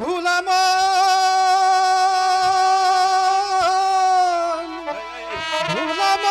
ভুলাম ভুলাম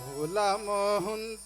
ভুলাম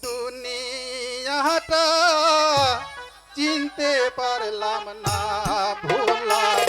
দুনিয়াটা চিনতে পারলাম না ভুলাম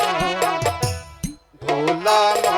ভুলাম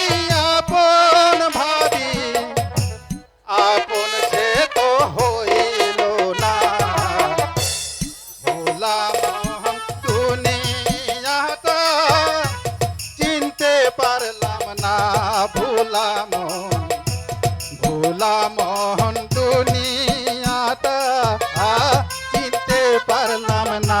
না।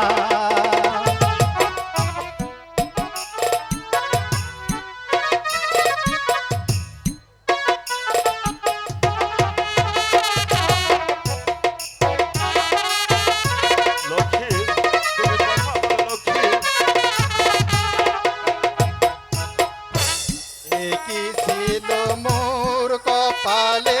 কপালে?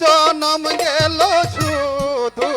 জনম গেল শুধু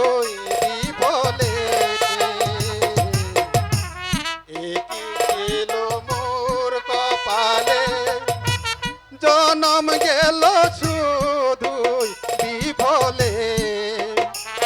জনম গেল শুধুই বিফলে।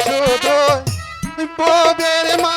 শুধু পবের মা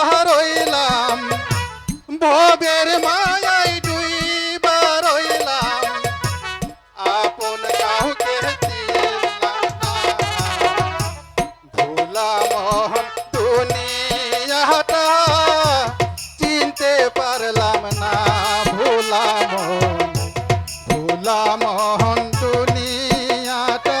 মোহন দুনিয়াটা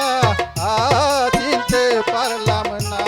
চিনতে পারলাম না।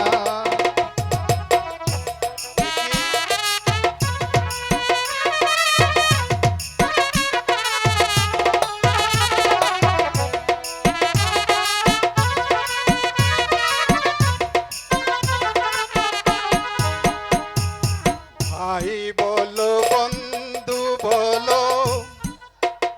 বলো বন্ধু বলো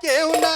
কেউ না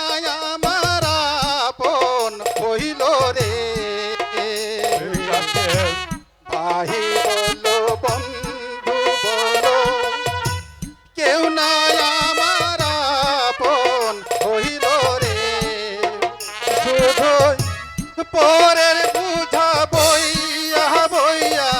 পরের বুঝা বইয়া বইয়া।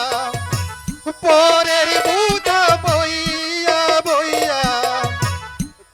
পরের বুঝা বইয়া বইয়া।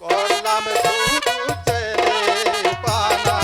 করলাম পানা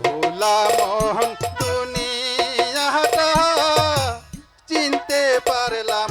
ভোলা মোহন দুনিয়াটা চিনতে পারলাম